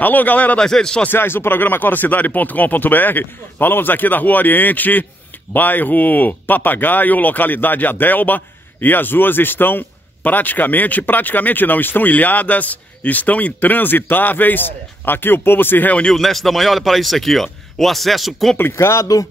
Alô, galera das redes sociais do programa coracidade.com.br. Falamos aqui da Rua Oriente, bairro Papagaio, localidade Adelba, e as ruas estão praticamente, praticamente não, estão ilhadas, estão intransitáveis. Aqui o povo se reuniu nesta manhã, olha para isso aqui, ó. O acesso complicado,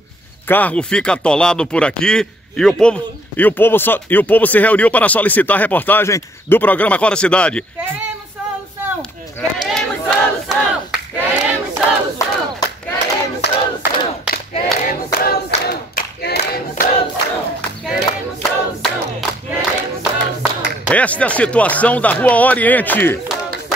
carro fica atolado por aqui e o povo e o povo só, e o povo se reuniu para solicitar a reportagem do programa Acorda Cidade. Queremos solução! Queremos solução! Queremos solução! Queremos solução! Queremos solução! Queremos solução! Queremos solução! Queremos solução! Esta é a situação da Rua Oriente.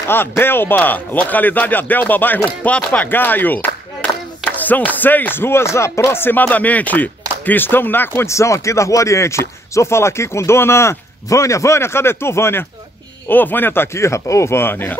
Adelba, localidade Adelba, bairro Papagaio. São seis ruas aproximadamente que estão na condição aqui da Rua Oriente. Só falar aqui com dona Vânia. Vânia, cadê tu, Vânia? Ô, Vânia tá aqui, rapaz. Ô, Vânia.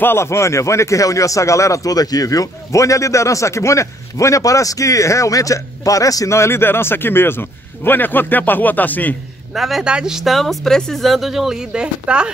Fala, Vânia. Vânia que reuniu essa galera toda aqui, viu? Vânia é liderança aqui. Vânia, Vânia parece que realmente... É... Parece não, é liderança aqui mesmo. Vânia, quanto tempo a rua tá assim? Na verdade, estamos precisando de um líder, tá?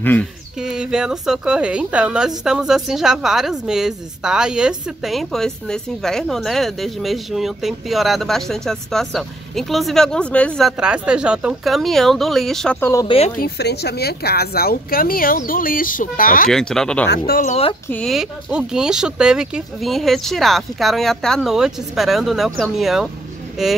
Hum que venha nos socorrer. Então, nós estamos assim já há vários meses, tá? E esse tempo, esse, nesse inverno, né, desde mês de junho, tem piorado bastante a situação. Inclusive, alguns meses atrás, TJ, um caminhão do lixo atolou bem aqui em frente à minha casa. Um caminhão do lixo, tá? Aqui é a entrada da rua. Atolou aqui, o guincho teve que vir retirar. Ficaram aí até a noite esperando, né, o caminhão. É,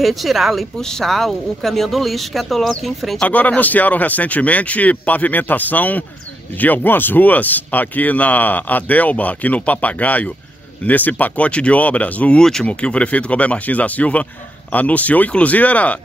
retirar ali, puxar o, o, caminhão do lixo que atolou aqui em frente. Agora anunciaram recentemente pavimentação de algumas ruas aqui na Adelba, aqui no Papagaio, nesse pacote de obras, o último que o prefeito Colbert Martins da Silva anunciou, inclusive era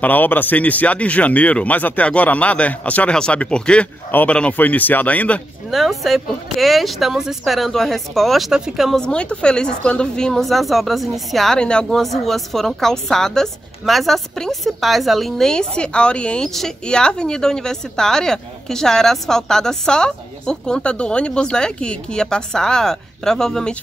para a obra ser iniciada em janeiro, mas até agora nada, é? A senhora já sabe por quê? A obra não foi iniciada ainda? Não sei por quê, estamos esperando a resposta. Ficamos muito felizes quando vimos as obras iniciarem, né? Algumas ruas foram calçadas, mas as principais ali, Nense, a Oriente e a Avenida Universitária, que já era asfaltada só por conta do ônibus, né, que, que ia passar. Provavelmente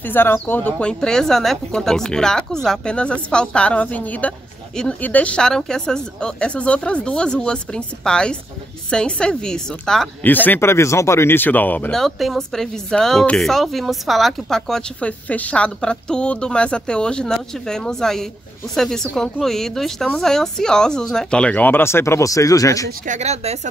fizeram acordo com a empresa, né, por conta okay. dos buracos, apenas asfaltaram a avenida e, e, deixaram que essas, essas outras duas ruas principais sem serviço, tá? E sem previsão para o início da obra? Não temos previsão, okay. só ouvimos falar que o pacote foi fechado para tudo, mas até hoje não tivemos aí o serviço concluído. Estamos aí ansiosos, né? Tá legal, um abraço aí para vocês, viu, gente? A gente que agradece a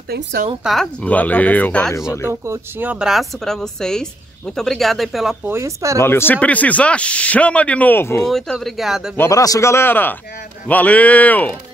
atenção, tá? Do valeu, valeu, valeu. Coutinho, um abraço para vocês. Muito obrigada aí pelo apoio. Esperamos Valeu. Se precisar, chama de novo. Muito obrigada. Um abraço, galera. Obrigada. Valeu.